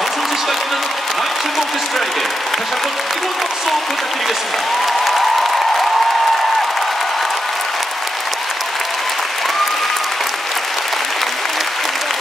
전성재 씨가 있는 마이클 오케스트라에게 다시 한번 뜨거운 박수 부탁드리겠습니다.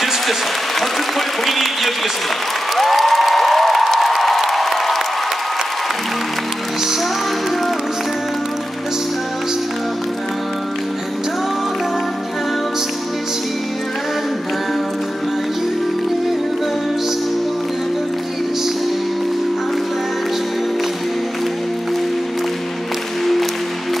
계속해서 컨트롤 공연이 이어지겠습니다.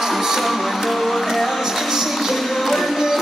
to someone no one else can see you and me.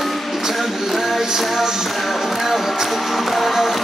Turn the lights out now, now I take you by the